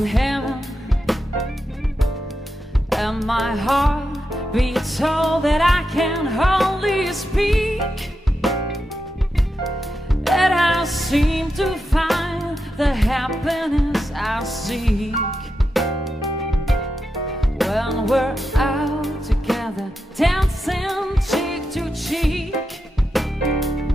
from him. And my heart be told that I can hardly speak.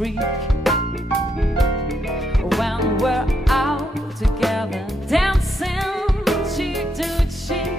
when we're out together dancing cheek to cheek.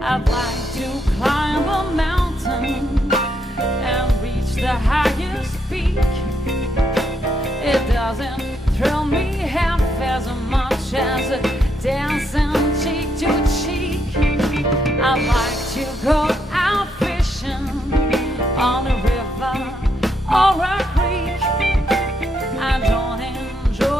I'd like to climb a mountain and reach the highest peak.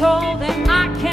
told them I can't.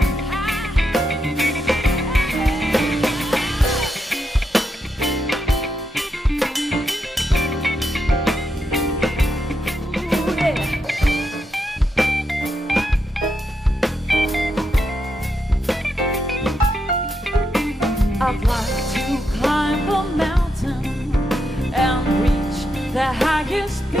the highest peak.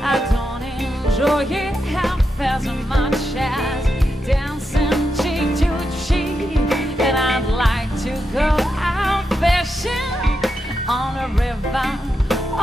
I don't enjoy it half as much as dancing cheek to cheek. And I'd like to go out fishing on a river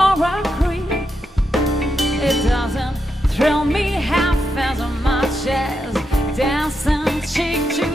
or a creek. It doesn't thrill me half as much as dancing cheek to cheek.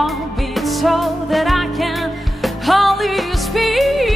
all be told that I can only speak.